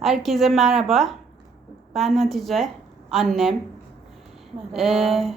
Herkese merhaba. Ben Hatice, annem. Merhaba. Ee,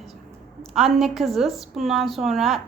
anne kızız. Bundan sonra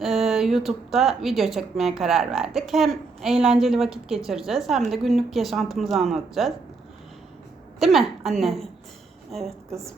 e, YouTube'da video çekmeye karar verdik. Hem eğlenceli vakit geçireceğiz hem de günlük yaşantımızı anlatacağız. Değil mi anne? Evet. Evet kızım.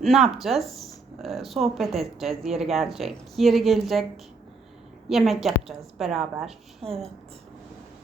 Ne yapacağız? Ee, sohbet edeceğiz yeri gelecek. Yeri gelecek yemek yapacağız beraber. Evet.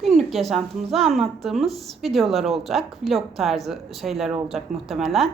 Günlük yaşantımızı anlattığımız videolar olacak. Vlog tarzı şeyler olacak muhtemelen.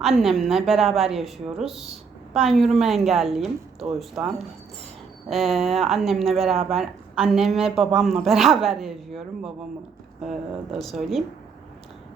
Annemle beraber yaşıyoruz. Ben yürüme engelliyim doğuştan. Evet. Ee, annemle beraber, annem ve babamla beraber yaşıyorum. Babamı e, da söyleyeyim.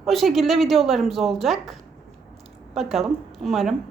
O şekilde videolarımız olacak. Bakalım. Umarım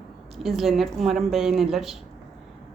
izlenir. Umarım beğenilir.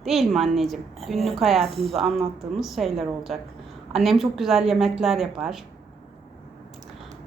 Değil mi anneciğim? Evet. Günlük hayatımızı anlattığımız şeyler olacak. Annem çok güzel yemekler yapar.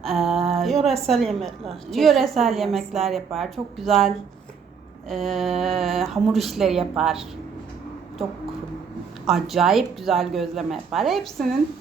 Ee, Yöresel yemekler. Yöresel çeşitli yemekler yapar. Çok güzel eee, hamur işleri yapar. Çok acayip güzel gözleme yapar. Hepsinin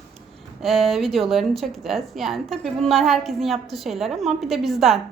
eee, videolarını çekeceğiz. Yani tabii bunlar herkesin yaptığı şeyler ama bir de bizden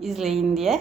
izleyin diye.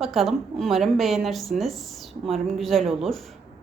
Bakalım. Umarım beğenirsiniz. Umarım güzel olur.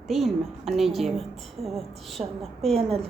Değil mi anneciğim? Evet. Evet. İnşallah beğenilir.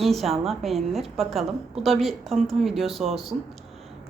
İnşallah beğenilir. Bakalım. Bu da bir tanıtım videosu olsun.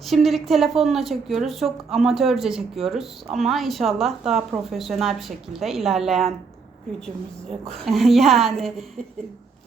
Şimdilik telefonla çekiyoruz. Çok amatörce çekiyoruz. Ama inşallah daha profesyonel bir şekilde ilerleyen Gücümüz yok. yani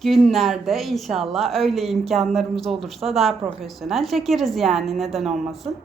günlerde inşallah öyle imkanlarımız olursa daha profesyonel çekeriz yani neden olmasın.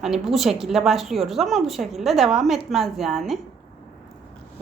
Hani bu şekilde başlıyoruz ama bu şekilde devam etmez yani.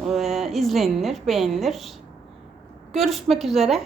Ee, izlenilir, beğenilir. Görüşmek üzere.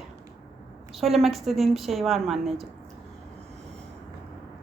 Söylemek istediğin bir şey var mı anneciğim?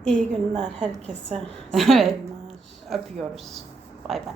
İyi günler herkese. Evet. Selamlar. Öpüyoruz. Bay bay.